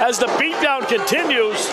as the beatdown continues.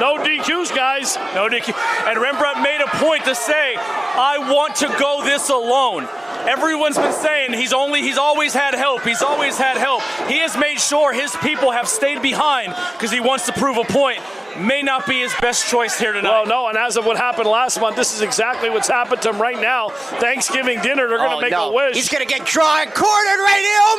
No DQs, guys. No DQ. And Rembrandt made a point to say, I want to go this alone. Everyone's been saying he's only he's always had help. He's always had help. He has made sure his people have stayed behind because he wants to prove a point. May not be his best choice here tonight. Well, no, and as of what happened last month, this is exactly what's happened to him right now. Thanksgiving dinner, they're going to Oh, make no. a wish. He's gonna get drawn cornered right here. Oh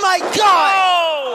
my God! Oh!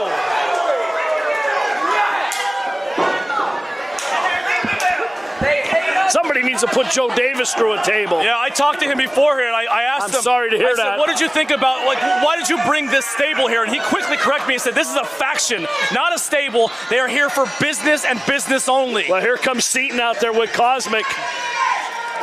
Somebody needs to put Joe Davis through a table. Yeah, I talked to him before here, and I, I asked I'm him. sorry to hear I said, that. What did you think about like why did you bring this stable here? And he quickly corrected me and said, "This is a faction, not a stable. They are here for business and business only." Well, here comes Seaton out there with Cosmic.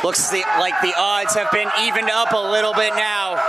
Looks like the odds have been evened up a little bit now.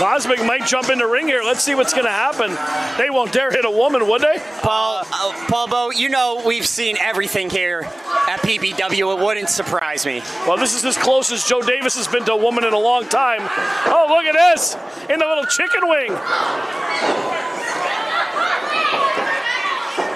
Cosmic might jump in the ring here. Let's see what's going to happen. They won't dare hit a woman, would they? Paul, uh, Paul Bo, you know we've seen everything here at PBW. It wouldn't surprise me. Well, this is as close as Joe Davis has been to a woman in a long time. Oh, look at this. In the little chicken wing.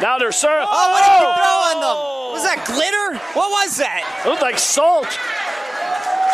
Now they're sir. Oh, what did you throw on them? Was that glitter? What was that? It looked like salt.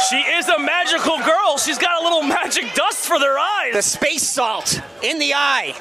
She is a magical girl. She's got a little magic dust for their eyes. The space salt in the eye.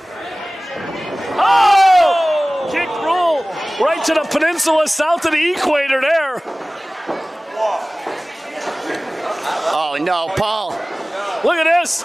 Oh! Kick rule right to the peninsula south of the equator there. Oh no, Paul. Look at this.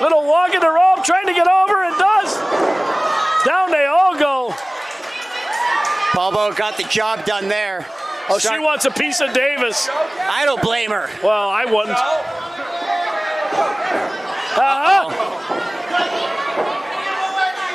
Little walk in the rope trying to get over and does. Down they all go. Paul Bo got the job done there. Oh, she wants a piece of Davis. I don't blame her. Well, I wouldn't. Uh-huh.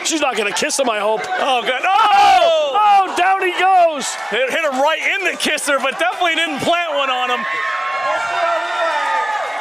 She's not going to kiss him, I hope. Oh, God. Oh! Oh! Oh, down he goes. It hit him right in the kisser, but definitely didn't plant one on him.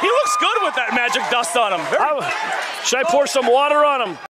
He looks good with that magic dust on him. Very I- should I pour some water on him?